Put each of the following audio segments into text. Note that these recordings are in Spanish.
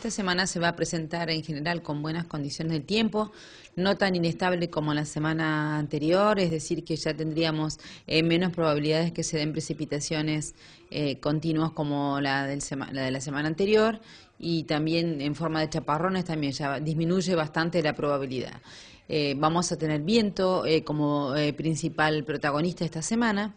esta semana se va a presentar en general con buenas condiciones del tiempo, no tan inestable como la semana anterior, es decir, que ya tendríamos eh, menos probabilidades que se den precipitaciones eh, continuas como la, de la semana anterior y también en forma de chaparrones también ya disminuye bastante la probabilidad. Eh, vamos a tener viento como principal protagonista esta semana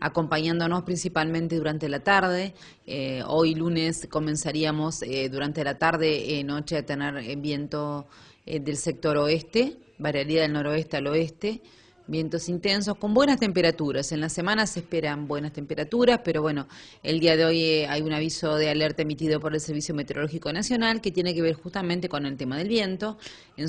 acompañándonos principalmente durante la tarde. Eh, hoy lunes comenzaríamos eh, durante la tarde y noche a tener viento eh, del sector oeste, variaría del noroeste al oeste vientos intensos con buenas temperaturas. En la semana se esperan buenas temperaturas, pero bueno, el día de hoy eh, hay un aviso de alerta emitido por el Servicio Meteorológico Nacional que tiene que ver justamente con el tema del viento en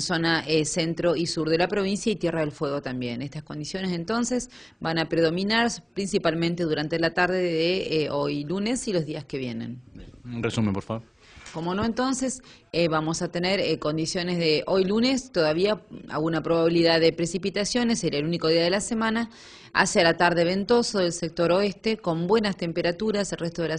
zona eh, centro y sur de la provincia y Tierra del Fuego también. Estas condiciones entonces van a predominar principalmente durante la tarde de eh, hoy lunes y los días que vienen. Un resumen, por favor. Como no, entonces eh, vamos a tener eh, condiciones de hoy lunes, todavía alguna probabilidad de precipitaciones, sería el único día de la semana, hacia la tarde ventoso del sector oeste, con buenas temperaturas, el resto de la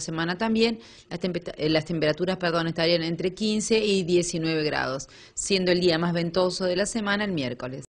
semana también, las, eh, las temperaturas perdón, estarían entre 15 y 19 grados, siendo el día más ventoso de la semana el miércoles.